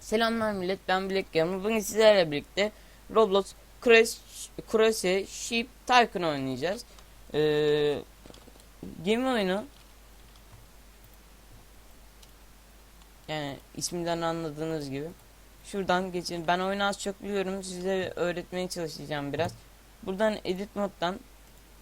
Selamlar millet ben Black Gamer. Bugün sizlerle birlikte Roblox Crash Sheep Tycoon oynayacağız. Ee, game oyunu yani isminden anladığınız gibi. Şuradan geçin. Ben oyunu az çok biliyorum. Size öğretmeye çalışacağım biraz. Buradan edit moddan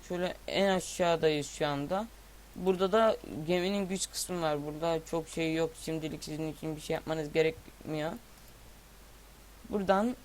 şöyle en aşağıdayız şu anda. Burada da geminin güç kısmı var. Burada çok şey yok. Şimdilik sizin için bir şey yapmanız gerekmiyor. Buradan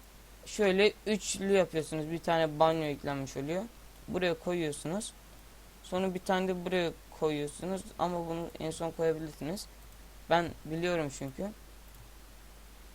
şöyle üçlü yapıyorsunuz. Bir tane banyo eklenmiş oluyor. Buraya koyuyorsunuz. Sonra bir tane de buraya koyuyorsunuz. Ama bunu en son koyabilirsiniz. Ben biliyorum çünkü.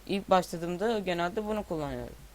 İlk başladığımda genelde bunu kullanıyorum.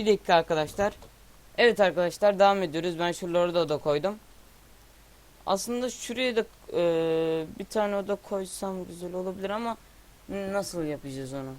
Bir dakika arkadaşlar. Evet arkadaşlar devam ediyoruz. Ben şuraları da oda koydum. Aslında şuraya da e, bir tane oda koysam güzel olabilir ama nasıl yapacağız onu?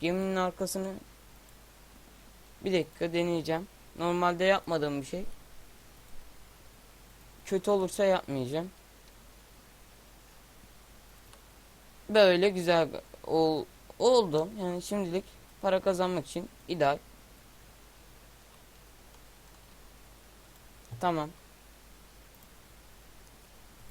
Geminin arkasını bir dakika deneyeceğim. Normalde yapmadığım bir şey. Kötü olursa yapmayacağım. Böyle güzel ol, oldu. Yani şimdilik para kazanmak için ideal. Tamam.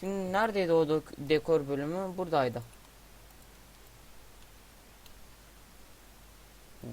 Şimdi neredeydi o dek- dekor bölümü? Buradaydı. Hmm.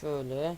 Şöyle.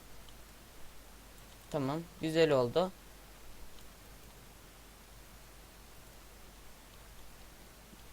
Tamam. Güzel oldu.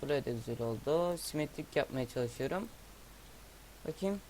Buraya da güzel oldu. Simetrik yapmaya çalışıyorum. Bakayım.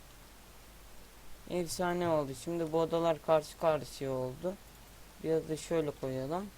Efsane oldu. Şimdi bu odalar karşı karşıya oldu. Biraz da şöyle koyalım.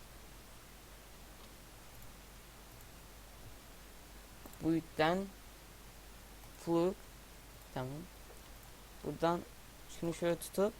Bu yüzden flu tamam. Buradan şunu şöyle tutup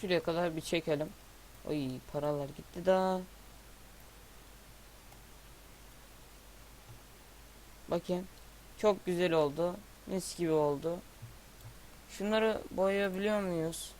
şuraya kadar bir çekelim. Oy paralar gitti daha. Bakayım. Çok güzel oldu. Mis gibi oldu. Şunları boyayabiliyor muyuz?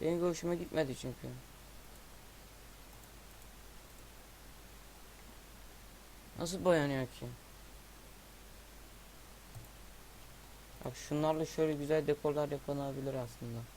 Benim hoşuma gitmedi çünkü. Nasıl boyanıyor ki? Bak şunlarla şöyle güzel dekorlar yapılabilir aslında.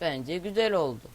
Bence güzel oldu.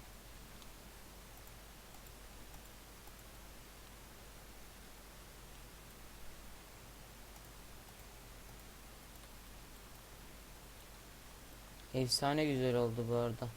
Efsane güzel oldu bu arada.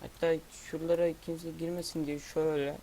Hatta şuralara kimse girmesin diye şöyle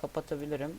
kapatabilirim.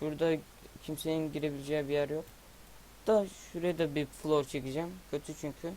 Şurada kimsenin girebileceği bir yer yok. Da şuraya da bir floor çekeceğim. Kötü çünkü.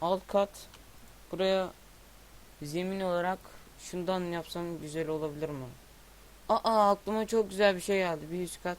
Alt kat buraya zemin olarak şundan yapsam güzel olabilir mi? Aa aklıma çok güzel bir şey geldi. Bir üst kat.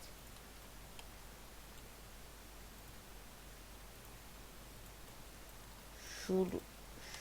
Şur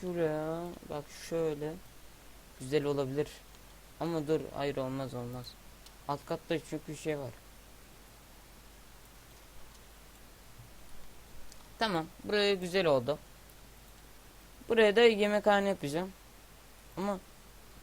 şuraya bak şöyle güzel olabilir. Ama dur hayır olmaz olmaz. Alt katta çünkü şey var. Tamam buraya güzel oldu. Buraya da yemekhane yapacağım. Ama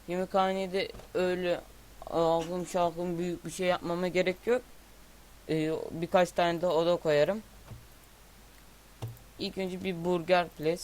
yemekhanede öyle algım şalgım büyük bir şey yapmama gerek yok. Ee, birkaç tane de oda koyarım. İlk önce bir burger place.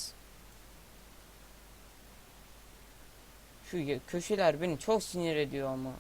Şu köşeler beni çok sinir ediyor ama.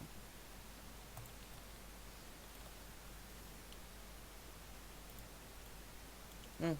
Hı.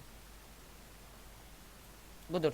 Budur.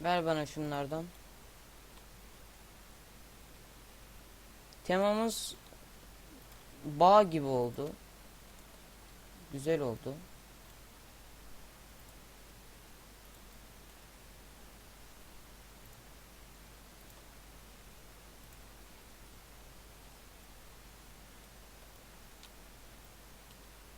Ver bana şunlardan. Temamız bağ gibi oldu. Güzel oldu.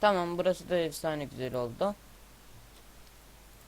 Tamam burası da efsane güzel oldu.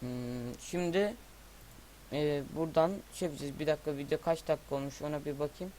Hmm, şimdi e, buradan şey yapacağız. Bir dakika video kaç dakika olmuş ona bir bakayım.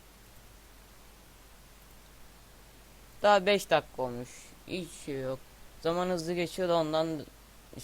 Daha 5 dakika olmuş. Hiç şey yok. Zaman hızlı geçiyor da ondan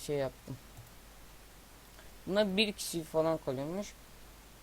şey yaptım. Buna bir kişi falan kalıyormuş.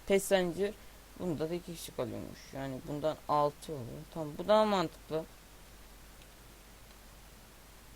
Passenger bunda da iki kişi kalıyormuş. Yani bundan 6 oluyor. Tamam bu daha mantıklı.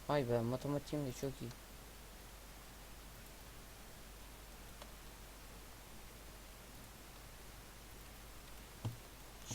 Vay be matematiğim de çok iyi.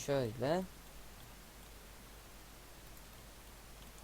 Şöyle.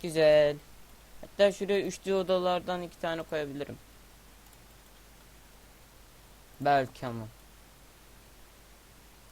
Güzel. Hatta şuraya üçlü odalardan iki tane koyabilirim. Belki ama.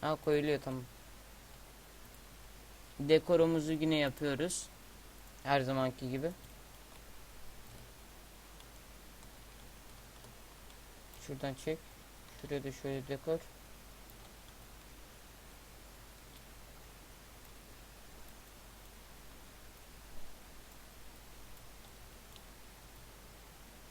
Ha koyuluyor tamam. Dekorumuzu yine yapıyoruz. Her zamanki gibi. Şuradan çek. Şuraya da şöyle dekor.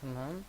Tamam.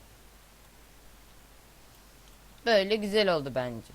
Böyle güzel oldu bence.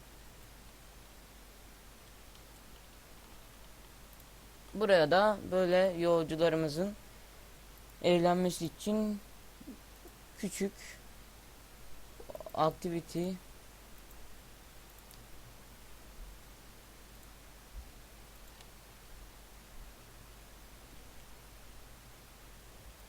Buraya da böyle yolcularımızın eğlenmesi için küçük activity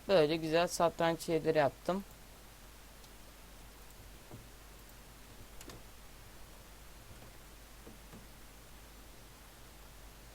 böyle güzel satranç şeyleri yaptım.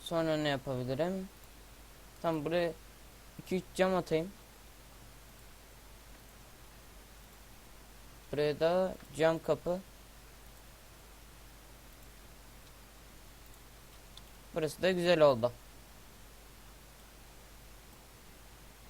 Sonra ne yapabilirim? Tam buraya 2-3 cam atayım. Buraya da cam kapı. Burası da güzel oldu.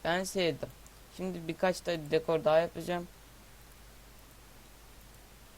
Ben sevdim. Şimdi birkaç da dekor daha yapacağım.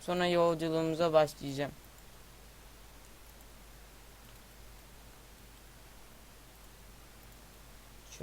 Sonra yolculuğumuza başlayacağım.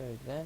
Şöyle.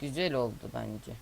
Güzel oldu bence.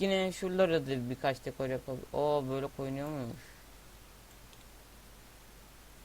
Yine şuralara da birkaç dekor yapalım. Oo böyle koyuyor muymuş?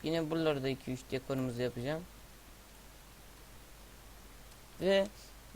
Yine buralara da 2-3 dekorumuzu yapacağım. Ve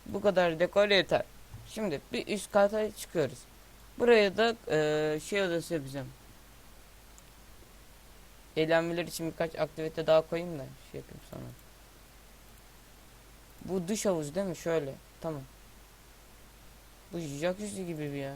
bu kadar dekor yeter. Şimdi bir üst kata çıkıyoruz. Buraya da e, şey odası yapacağım. Eğlenmeler için birkaç aktivite daha koyayım da şey yapayım sonra. Bu dış havuz değil mi? Şöyle. Tamam. Bu jacuzzi gibi bir ya.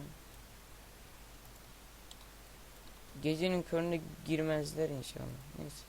Gecenin köründe girmezler inşallah. Neyse.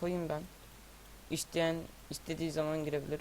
Koyayım ben. İsteyen istediği zaman girebilir.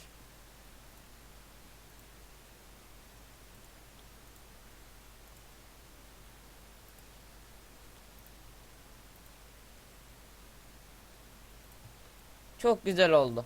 Çok güzel oldu.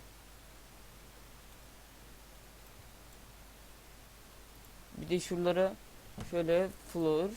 Bir de şuralara şöyle floor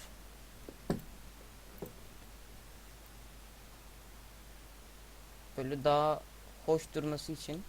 böyle daha hoş durması için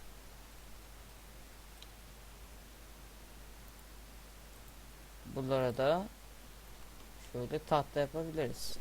bunlara da şöyle tahta yapabiliriz.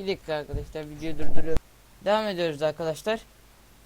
Bir dakika arkadaşlar videoyu durduruyorum. Devam ediyoruz arkadaşlar.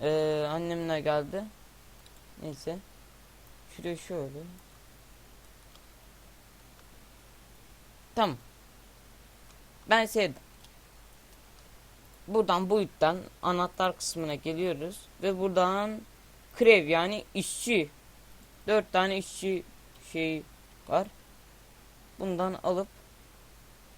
Ee, annemler geldi. Neyse. Şuraya şöyle. Tamam. Ben sevdim. Buradan boyuttan anahtar kısmına geliyoruz ve buradan krev yani işçi dört tane işçi şey var. Bundan alıp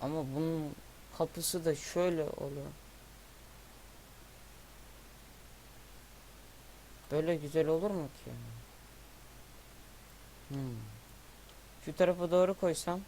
ama bunun kapısı da şöyle oluyor. Böyle güzel olur mu ki? Hmm. Şu tarafa doğru koysam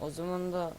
o zaman da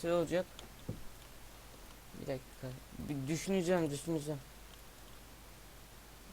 şey olacak. Bir dakika. Bir düşüneceğim, düşüneceğim.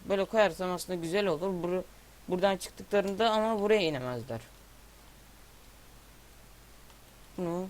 Böyle koyarsam aslında güzel olur. Bur buradan çıktıklarında ama buraya inemezler. Bunu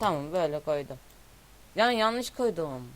Tamam böyle koydum. Yani yanlış koydum.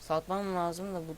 Satmam lazım da bu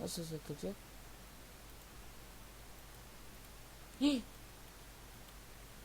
nasıl satılacak?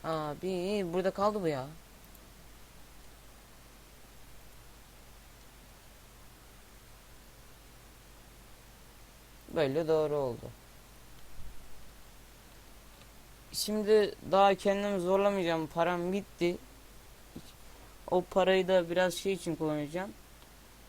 Abi burada kaldı bu ya. Böyle doğru oldu. Şimdi daha kendimi zorlamayacağım. Param bitti. O parayı da biraz şey için kullanacağım.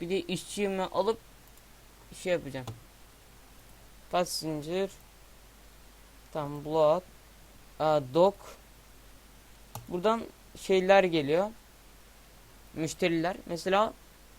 Bir de işçiğimi alıp şey yapacağım. Kaç zincir? Tam block. Aa. Buradan şeyler geliyor. Müşteriler. Mesela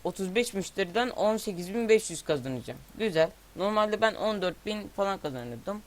35 müşteriden 18.500 kazanacağım. Güzel. Normalde ben 14.000 falan kazanırdım.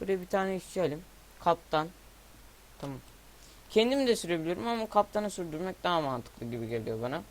Buraya bir tane işçi alayım. Kaptan. Tamam. Kendim de sürebiliyorum ama kaptanı sürdürmek daha mantıklı gibi geliyor bana.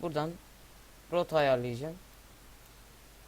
Buradan rota ayarlayacağım.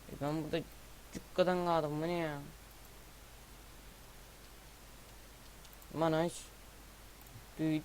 E ben burada cukkadan kaldım bu ne ya? Manaj. Düğüt.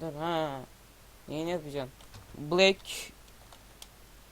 Dur ha. Yeni yapacağım. Black.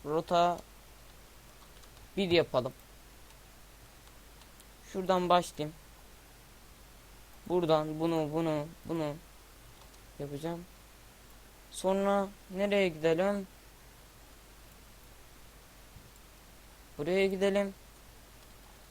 Rota. Bir yapalım. Şuradan başlayayım. Buradan bunu bunu bunu yapacağım. Sonra nereye gidelim? Buraya gidelim.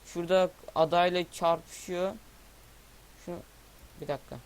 Şurada adayla çarpışıyor. Şu bir dakika.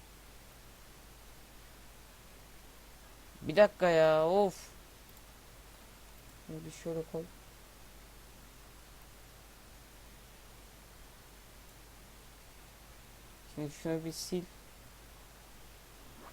Bir dakika ya of. Bir şöyle koy. Şimdi şunu bir sil.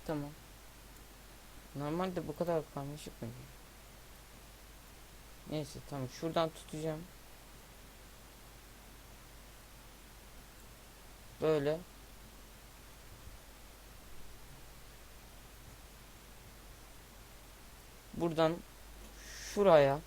Tamam. Normalde bu kadar karmaşık mı? Neyse tamam şuradan tutacağım. Böyle. Buradan şuraya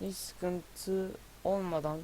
hiç sıkıntı olmadan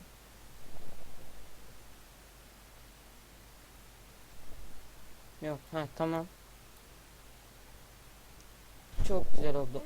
Yok ha tamam. Çok güzel oldu.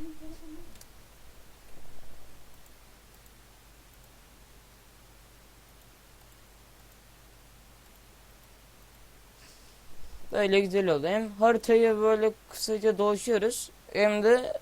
Böyle güzel oldu. Hem haritayı böyle kısaca dolaşıyoruz. Hem de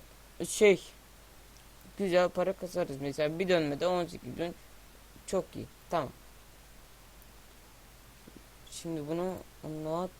şey güzel para kasarız. Mesela bir dönmede 18 bin çok iyi. Tamam. Şimdi bunu not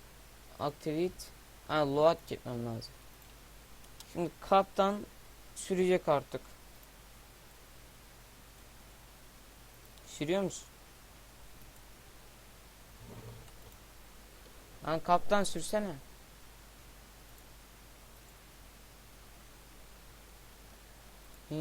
activate ha load çekmem lazım. Şimdi kaptan sürecek artık. Sürüyor musun? Lan kaptan sürsene. Hmm.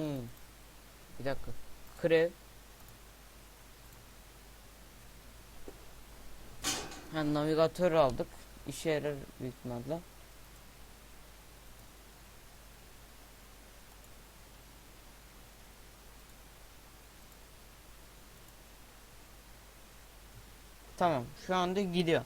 Bir dakika. Krev. Ha, navigatör aldık. İşe yarar büyük ihtimalle. Tamam. Şu anda gidiyor.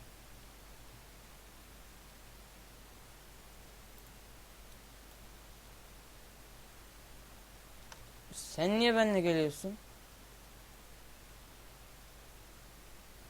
Niye benimle geliyorsun?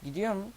Gidiyor mu?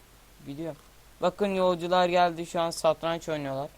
Gidiyor. Bakın yolcular geldi şu an satranç oynuyorlar.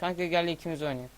Kanka gel ikimiz oynayalım.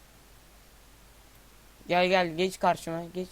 Gel gel geç karşıma geç.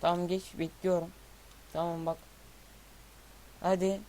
Tamam geç bekliyorum. Tamam bak. Hadi.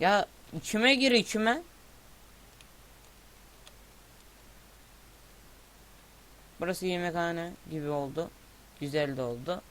Ya içime gir içime. Burası yemekhane gibi oldu. Güzel de oldu.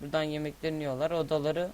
Buradan yemeklerini yiyorlar. Odaları.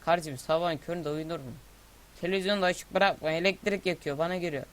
Kardeşim sabahın köründe uyunur mu? Televizyonu da açık bırakma. Elektrik yakıyor. Bana giriyor.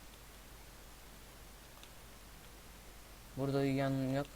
Burada uyuyan yok.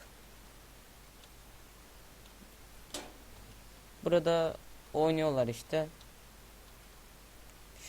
Burada oynuyorlar işte.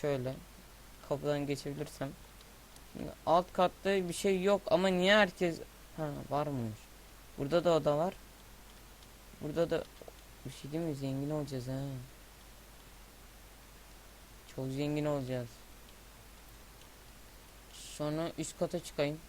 Şöyle. Kapıdan geçebilirsem. Şimdi alt katta bir şey yok ama niye herkes... Ha varmış. Burada da oda var. Burada da bir şey değil mi? Zengin olacağız ha. Çok zengin olacağız. Sonra üst kata çıkayım.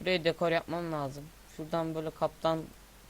Buraya dekor yapmam lazım. Şuradan böyle kaptan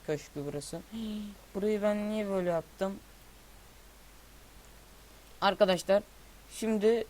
köşkü burası. Burayı ben niye böyle yaptım? Arkadaşlar şimdi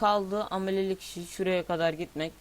kaldı amelelik işi şuraya kadar gitmek.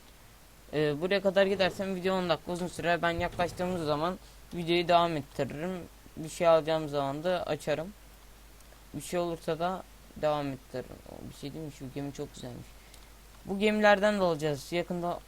Ee, buraya kadar gidersem video 10 dakika uzun sürer. Ben yaklaştığımız zaman videoyu devam ettiririm. Bir şey alacağım zaman da açarım. Bir şey olursa da devam ettiririm. Bir şey değil mi? Şu gemi çok güzelmiş. Bu gemilerden de alacağız. Yakında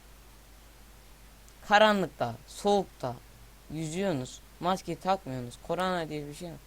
karanlıkta, soğukta yüzüyorsunuz. Maske takmıyorsunuz. Korona diye bir şey yok.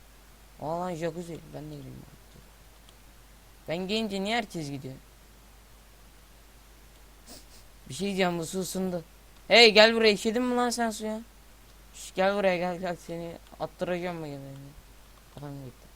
Vallahi jacuzzi. Ben de gireyim. Ben gelince niye herkes gidiyor? Bir şey diyeceğim bu su ısındı. Hey gel buraya işedin mi lan sen suya? Şş, gel buraya gel gel seni attıracağım mı yemeğini? Kafam gitti.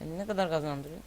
Yani ne kadar kazandırıyor?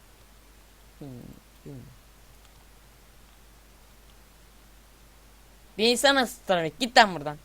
Bilmiyorum. bilmiyorum. Bir insan ısıtırım. Git lan buradan.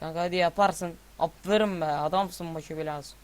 Kanka hadi yaparsın. Aferin be adamsın başı belası.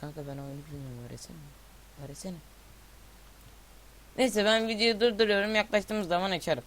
Kanka ben oyunu bilmiyorum öğretsene. Öğretsene. Neyse ben videoyu durduruyorum. Yaklaştığımız zaman açarım.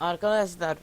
Arkadaşlar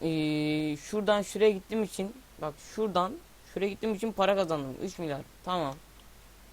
eee, şuradan şuraya gittiğim için bak şuradan şuraya gittiğim için para kazandım. 3 milyar. Tamam.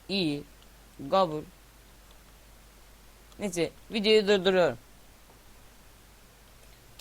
İyi. Kabul. Neyse videoyu durduruyorum.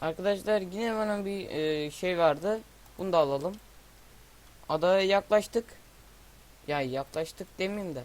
Arkadaşlar yine bana bir eee, şey vardı. Bunu da alalım. Adaya yaklaştık. Ya yaklaştık demeyeyim de.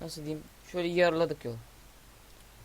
Nasıl diyeyim? Şöyle yarıladık yol.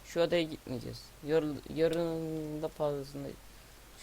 Şu adaya gitmeyeceğiz. Yar, yarının da fazlasında.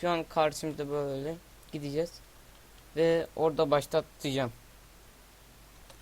Şu an karşımızda böyle gideceğiz. Ve orada başlatacağım.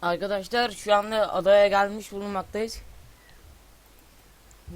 Arkadaşlar şu anda adaya gelmiş bulunmaktayız.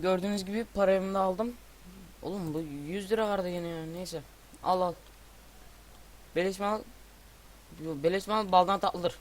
Gördüğünüz gibi paramı da aldım. Oğlum bu 100 lira vardı yine ya. Neyse. Al al. Beleş mal. Beleş mal baldan tatlıdır.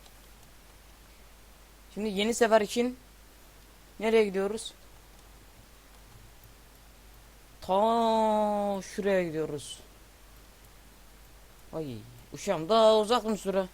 Şimdi yeni sefer için nereye gidiyoruz? Ta şuraya gidiyoruz. Ay uşağım daha uzak mı süre?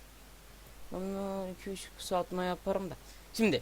Onu 2-3 kısaltma yaparım da. Şimdi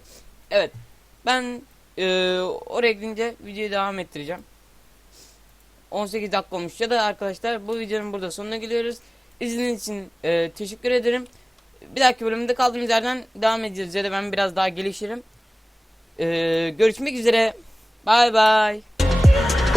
evet ben e, oraya gidince videoyu devam ettireceğim. 18 dakika olmuş ya da arkadaşlar bu videonun burada sonuna geliyoruz. İzlediğiniz için e, teşekkür ederim. Bir dahaki bölümde kaldığımız yerden devam edeceğiz ya da ben biraz daha gelişirim. E, görüşmek üzere. Bye bye.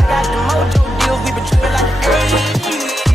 got the mojo deals, we been trippin' like the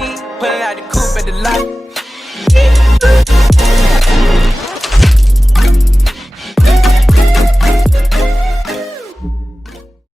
80s. Pulling out the coupe at the lot.